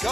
You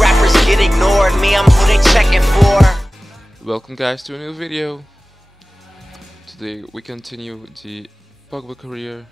rappers get ignored, me, I'm who they checking for. Welcome guys to a new video. Today we continue the Pogba career.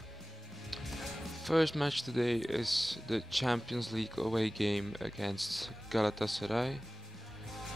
First match today is the Champions League away game against Galatasaray.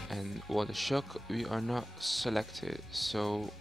And what a shock, we are not selected. So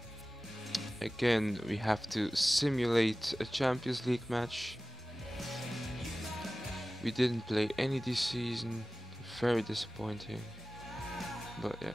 again we have to simulate a Champions League match. We didn't play any this season, very disappointing. But yeah.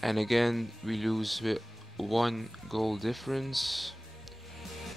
And again we lose with one goal difference.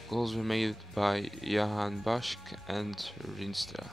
Goals were made by Jahanbakhsh and Rinstra.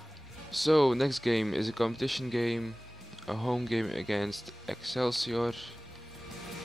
So next game is a competition game, a home game against Excelsior.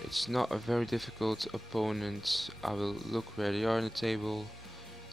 It's not a very difficult opponent. I will look where they are in the table.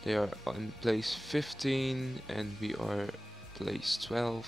They are in place 15 and we are place 12.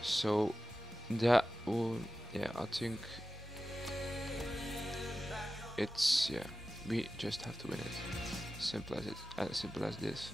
So that will, yeah, I think it's yeah, we just have to win it. Simple as it, as simple as this.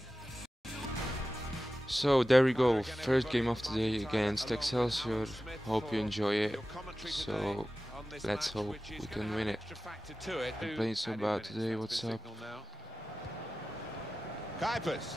So there we go, first game of the day against Excelsior. Hope you enjoy it. So let's hope we can win it. I'm playing so bad today. What's up? Kuipers.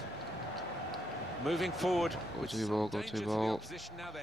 Moving forward. Go to the ball, go to the ball.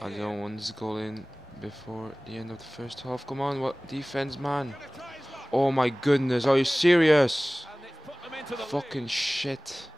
I don't want this goal in before the end of the first half. Come on, what defense, man? Oh my goodness, are you serious? Fucking shit.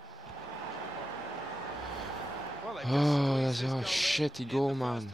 Oh, that's a shitty goal, man.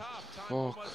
Fuck.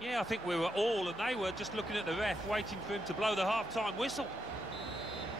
Yeah, I think we were all, and they were just looking at the ref, waiting for him to blow the half-time whistle.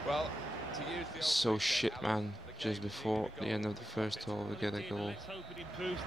Well, to use the So shit, man. Just before the end of the first half, we get a goal. Let's hope it improves.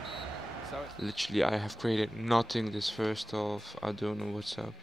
So it's Literally, I have created nothing this first half. I don't know what's up.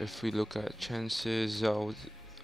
If we look at chances, I, would,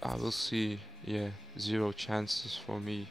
I will see, yeah, zero chances for me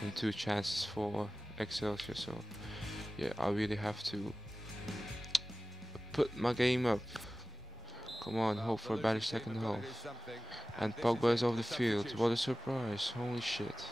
and two chances for Excelsior. So, yeah, I really have to put my game up. Come on, hope for a better second half. And Pogba is off the field. What a surprise! Holy shit!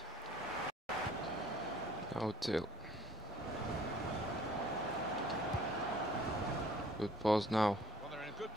Now till. Good pass now.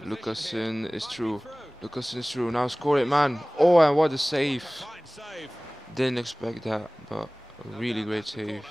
Luckassen is through. Luckassen is through. Now score it, man. Oh, and what a save. Save. Didn't expect that, but a really great save.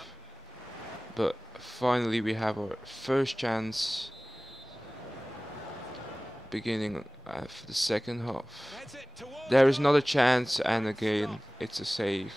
But finally, we have our first chance. Beginning of the second half. There is not towards There is another chance, and again, it's a save.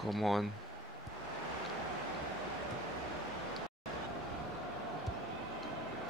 Come on.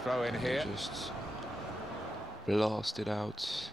throw in here. Just blast it out.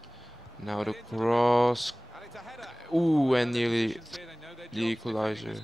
Now the cross. And it's a header. Ooh, and nearly Here they know their the job's defending this equalizer.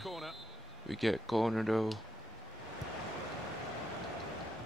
we get corner though.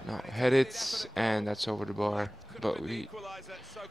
Now head it, and that's over the bar. But we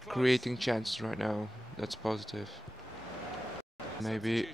creating chances right now. That's positive. Maybe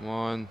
one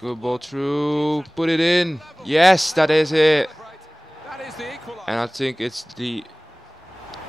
good ball through. Put it in. Yes, that is it. And I think it's the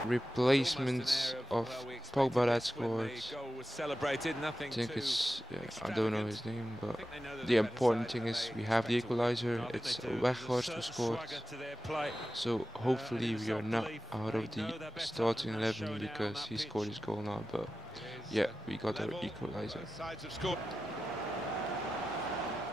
replacement of Pogba that scored. I think it's yeah, I don't know his name, but the important thing is we have the equalizer. It's Weghorst who scored. So hopefully we are not out of the starting 11 because he scored his goal now. But yeah, we got our equalizer. Sides have scored.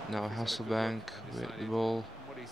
Now Hasselbank with the ball,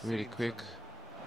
really quick.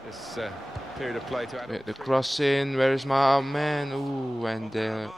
This uh, period of play to add the crossing where is my man? Ooh, and uh,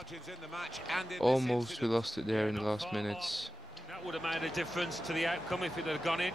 almost we lost it there in the last minutes. That would have made a difference to the outcome if it had gone in.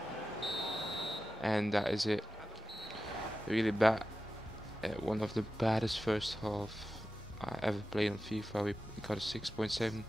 and that is it. Really bad. Uh, one of the baddest first half I ever played on FIFA. We got a 6.7.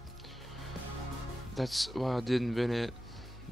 That's why I didn't win it,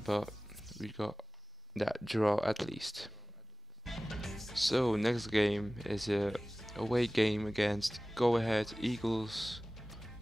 but we got that draw at least. So next game is a away game against Go Ahead Eagles.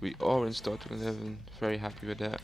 We are in starting 11. Very happy with that.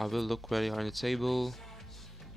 I will look where they are in the table.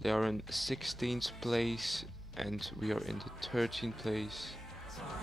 They are in 16th place and we are in the 13th place.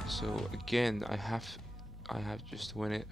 So again, I have I have just to win it.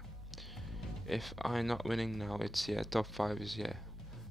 if I'm not winning now, it's yeah, top five is yeah,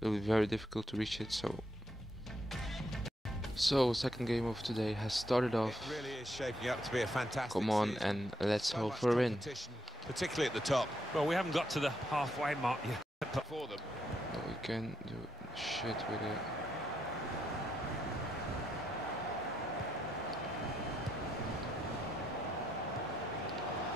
it'll be very difficult to reach it. So, so second game of today has started It off. really is shaping up to be a fantastic Come on season. and let's So hope for a win. Particularly at the top Well, we haven't got to the halfway mark yet. for them. But we can do shit with it.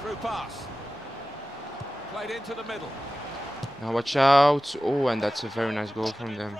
Through pass. Played into the middle. Now watch out! Oh, and that's a very nice goal from them.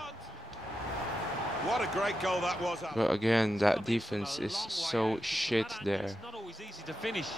What a great goal that was. But again, that defense is so out. shit It's there. not always easy to finish.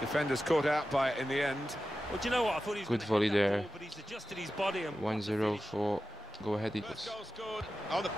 Defenders caught out by it in the end. Well, do you know what? I thought he was Good gonna volley there. ball, but he's adjusted his body and 1-0 for Go Ahead First Eagles. goal scored. Oh, the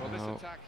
well, this No. attack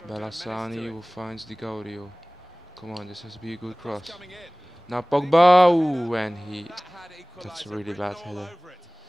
got a menace to Bel Hassani it. who finds Di Gaudio. Come on, this has to be a good Cross cross. Now Pogba, ooh, and he. That That's a really bad all header.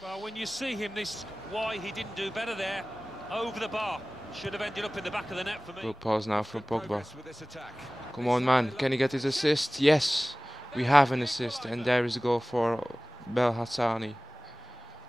Well, when you see him, this why he didn't do better there. Over the bar. Should have ended up in the back of the net for me. Good pass now from Pogba. progress with this attack. Come on, man. Can he get his assist? Yes. We have an assist, and there is a goal for Bel Hassani.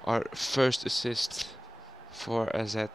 Our first assist for AZ. And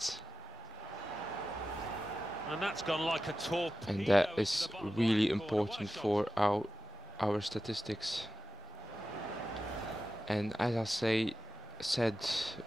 that's gone like a torpedo. And that is really right corner. What a important for our our statistics. And as I say, said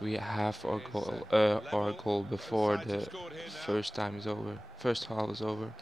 we have our goal, uh, our goal before the first time is over, first half is over.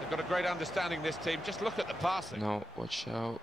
They've got a great understanding, this team. Just look at the passing. Now watch out.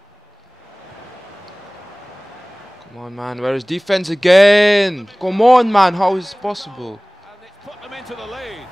Come on, man. Where is defense again? Come on, man. How is it possible? Put them into the lead.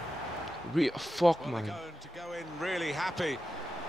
Re fuck, Well, man. going to go in really happy,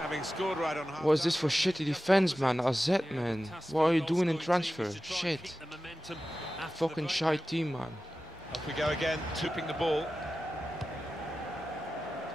having scored right on What is this for shitty defense, man? AZ, man. What are you doing in transfer? Shit. Fucking shy team, man. Off we go again, tipping the ball.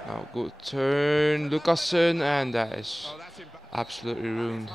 Now good turn, Luckassen, and that is Oh, that's in ba- absolutely ruined.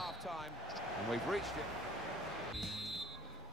And we've reached it.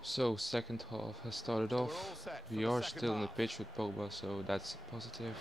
So second half has started off. all set for We are still in the pitch with Pogba, so that's positive.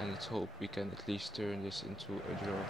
And let's hope we can at least turn this into a draw.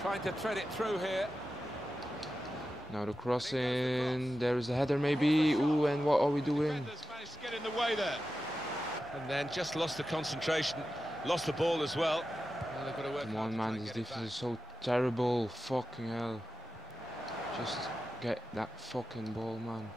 Trying to thread it through here. Now the crossing, there is a header maybe. Ooh, and what are we doing? Defenders managed to get in the way there. And then just lost the concentration, lost the ball as well. Now they've got to work Come on, man, this defense is so terrible. Fucking hell. Just get that fucking ball, man.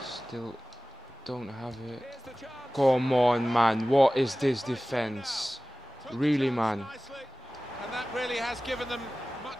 Still don't have it. back. Here's the chance. Come on, man. What is this defense? Really, man. And that really has given them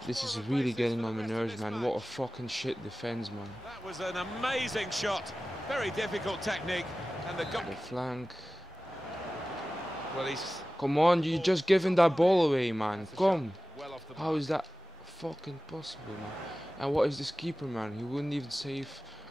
This is really getting on my nerves, man. What a fucking shit defense, man. That was an amazing shot. Very difficult technique. And the The flank. well, he's Come on, you're just giving that ball away, man. that's a shot Come. well off the How is that fucking possible, man? And what is this keeper, man? He wouldn't even save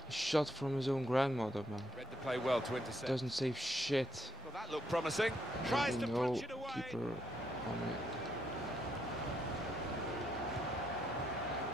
a shot from his own grandmother, man. Read the play well to intercept. Doesn't save shit. Well, that looked promising. Tries to no punch it away. keeper on it.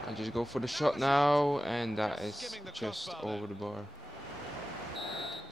I just go for the shot now, and that is Just over the bar.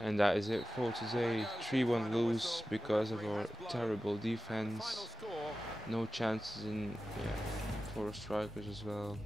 And that is it for today. 3-1 lose because of our terrible defense. No chances in yeah, for strikers as well.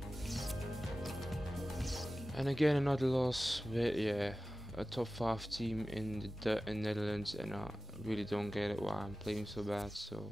And again another loss with yeah a top five team in the in Netherlands, and I really don't get it why I'm playing so bad. So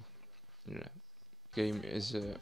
yeah, game is a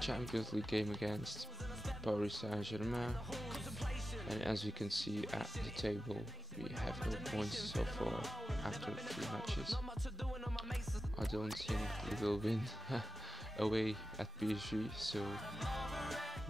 Champions League game against Paris Saint Germain, and as we can see at the table, we have no points so far after three matches. I don't think we will win away at PSG, so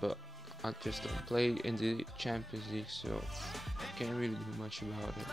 but I just don't play in the Champions League, so I can't really do much about it.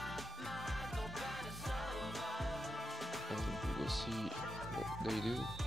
And we will see what they do.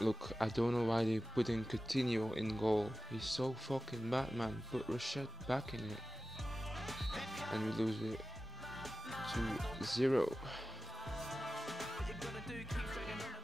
Look, I don't know why they put in Coutinho in goal. He's so fucking bad, man. Put Rashad back in it, and we lose it to zero.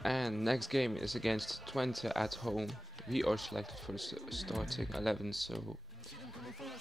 And next game is against Twente at home. We are selected for the starting 11, so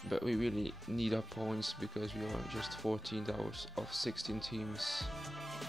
but we really need our points because we are just 14 hours of 16 teams,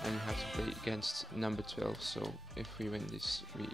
and we have to play against number 12. So if we win this, we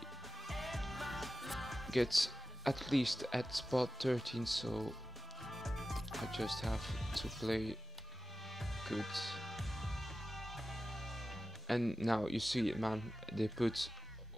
get at least at spot 13, so I just have to play good. And now you see it, man. They put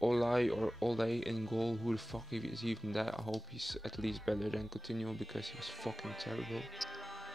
Olay or Olay in goal. Who the fuck is even that? I hope he's at least better than Coutinho because he was fucking terrible.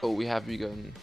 Oh, we have begun.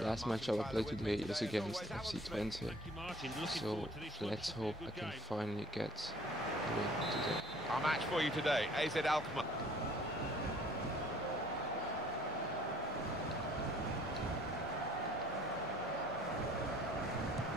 Last match I will play today is against FC Twente. Thank you, Martin. Looking So let's hope I can finally get the win today. Our match for you today, AZ Alkmaar.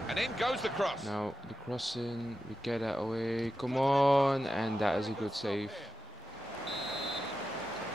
And in goes the cross. Now the crossing, we get that away. Come on, and that is a good save.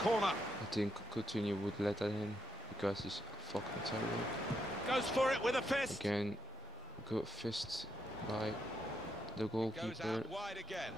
Corner. I think Coutinho would let that in because he's fucking terrible. Goes for it with a fist. Again, good fist by the goalkeeper. Goes out wide again.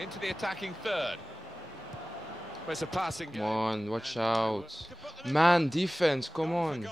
Into the attacking third. Where's a passing Come on, watch out. to put them Man, defense, come on.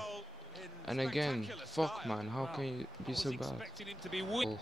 And again, fuck man, how can you be so bad? expecting him to be weak. Oh,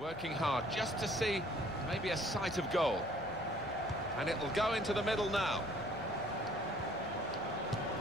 Working hard just to see maybe a sight of goal. And it'll go into the middle now.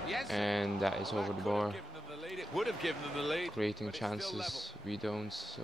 Yes. And that is over the bar. the lead. It would have given them the. Creating but it's still level. chances, we don't, so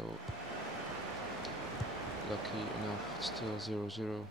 lucky enough, still 0 0.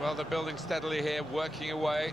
Well, they're building steadily here, working away.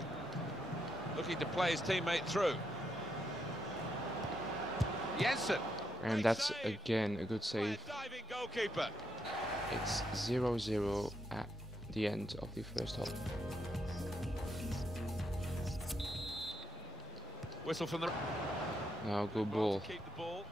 Looking to play his teammate through. Jensen. And that's save. again a good save. goalkeeper. It's 0 0 at the end of the first half. Whistle from the. Now good ball.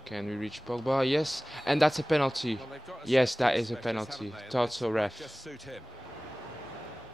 To keep the ball. Can we reach Pogba? Yes, and that's a penalty. Well, Yes, that is a penalty. haven't they? And Thought so, ref. Just suit him.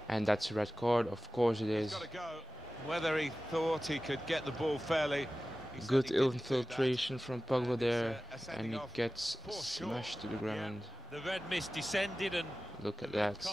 And that's a red card, of course it is. got to go. Whether he thought he could get the ball fairly. Good certainly didn't do that. infiltration from Pogba there, uh, and he gets smashed to the ground. The red mist descended and Look at that.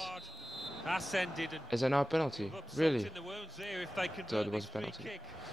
Card ascended. And Is that now a penalty? Really? in there Thought it was a penalty.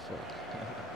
Fuck.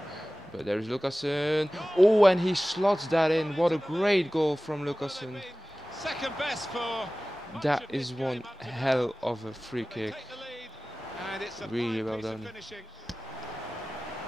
but there's Luckassen. Oh, and he slots that in. What a great goal from Well, they've Luckassen. been Second best for. much That of this is game one up to now. hell of a free kick. take the lead, and it's a Really fine well done.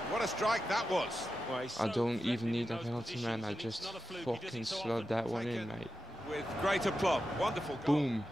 What a strike that was. Well, he's I don't even need a penalty, man. I just not a fluke, he does it fucking so slot that one in, mate. With great aplomb. Wonderful goal. Boom.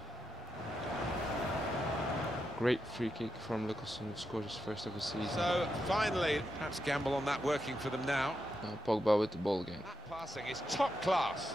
Great free kick from Luckassen, who scored his first of the season. So finally, perhaps gamble on that working for them now. Now Pogba with the ball again. That passing is top class.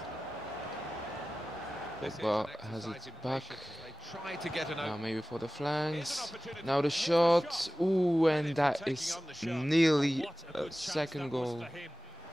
Pogba has it back. patience as They try to get an Now maybe for the flanks. Now the shot. Ooh, and that is on the shot. nearly a a second goal.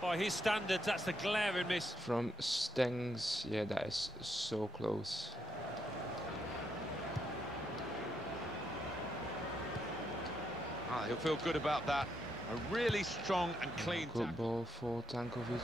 By his standards, that's the glaring miss. from Stengs. Yeah, that is so close. Ah, he'll feel good about that. A really strong and clean Good tackle. ball for Tankovic.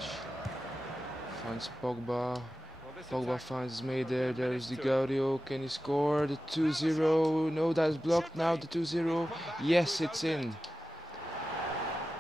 Finds Pogba. Well, this Pogba attack- finds made there. There is the minutes. Gaudio. Can he score? The 2-0. No, that's blocked now. The 2-0. Yes, it's in.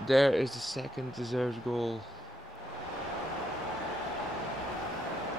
There is the second deserved goal.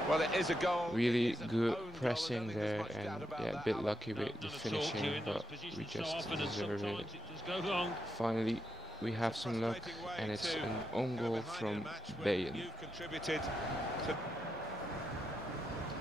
Well, it is a goal. Really is good own goal, pressing there, and yeah, a bit lucky with none the at all. You're finishing, but we just often deserve it. it does go wrong. Finally, we have It's some luck, and it's an own goal behind in a from match when Bijen. You've contributed.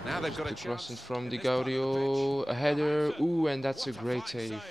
Now they've got a the crossing from in the this part of the Gaudio, a header, pitch. ooh, and that's a What great save.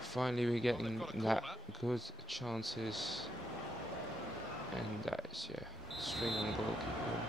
Finally, we're getting got that corner. good chances, and that is yeah, string on goalkeeper,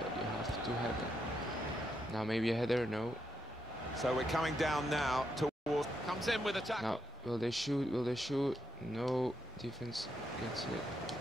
but you have to head it. Now maybe a header, no. So we're coming down now towards... Comes in with a tackle. Now, will they shoot? Will they shoot? No, defense gets it.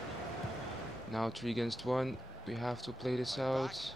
Now three against one. We have to play this out.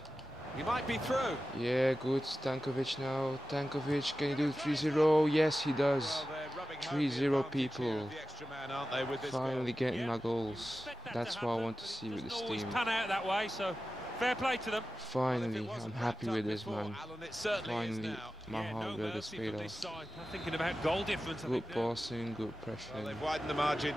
He might be through. Yeah, good. Tankovic now. Tankovic, can you do 3-0? Yes, he does. Well, they're rubbing home the 3-0 advantage here of people. the extra man, aren't they, with this goal? Finally getting my goals. That's what I want to see with this team. pan out that way, so fair play to them. Well, if it Finally, wasn't I'm happy with this before, man. Alan, it certainly is Finally, now. my yeah, hard no work has mercy paid from this off. side. I'm thinking about goal difference. I Good passing, good Well, pressure. they've widened the margin.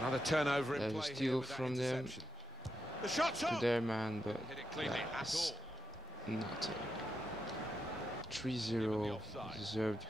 Another turnover in There's a play here steal with from them. interception. The shot's on. there, man, but Hit it cleanly that's all. nothing. 3-0 deserved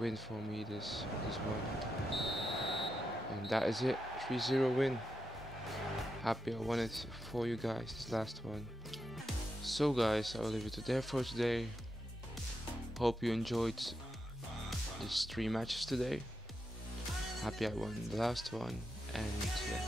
win for me this this one. And that is it. 3-0 win. Happy I won it for you guys this last one. So guys, I will leave it to there for today. Hope you enjoyed these three matches today. Happy I won the last one and yeah.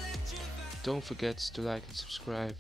Don't forget to like and subscribe.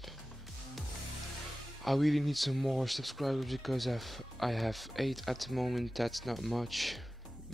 I really need some more subscribers because I've I have eight at the moment. That's not much,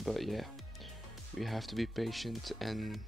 but yeah, we have to be patient and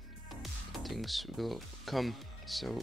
things will come. So